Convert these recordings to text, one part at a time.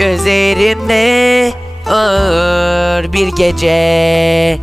Gözlerimde ağır bir gece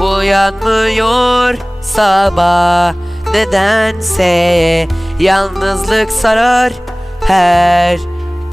Uyanmıyor sabah. Nedense yalnızlık sarar her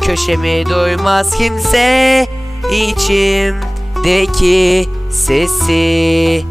Köşemi duymaz kimse. İçimdeki sesi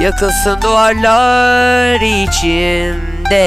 Yakılsın duvarlar içimde.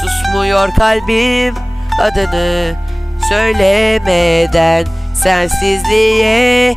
Susmuyor kalbim adını söylemeden Sensizliğe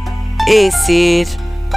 esir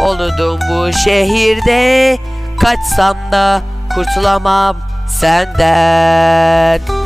oldum bu şehirde. Kaçsam da kurtulamam senden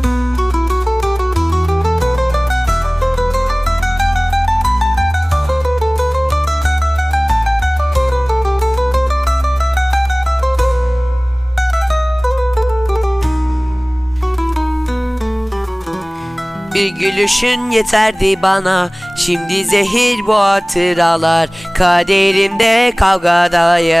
Bir gülüşün yeterdi bana. Şimdi zehir bu hatıralar Kaderimde kavgadayım.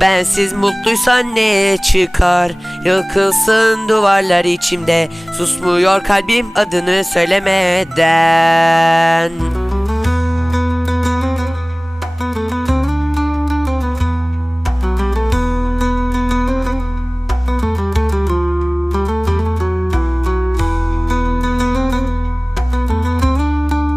Bensiz mutluysan ne çıkar? Yıkılsın duvarlar içimde. Susmuyor kalbim adını söylemeden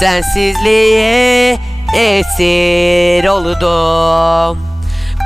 Sensizliğe esir oldum.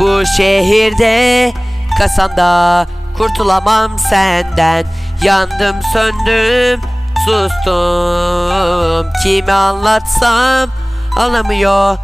Bu şehirde kasanda kurtulamam senden. Yandım söndüm sustum. Kimi anlatsam anlamıyor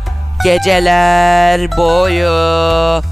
geceler boyu.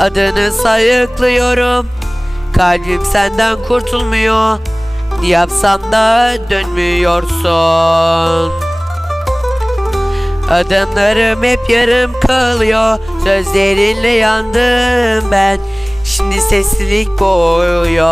Adını sayıklıyorum. Kalbim senden kurtulmuyor. Yapsam da dönmüyorsun Adımlarım hep yarım kalıyor. Sözlerinle yandım ben. Şimdi sessizlik boğuyor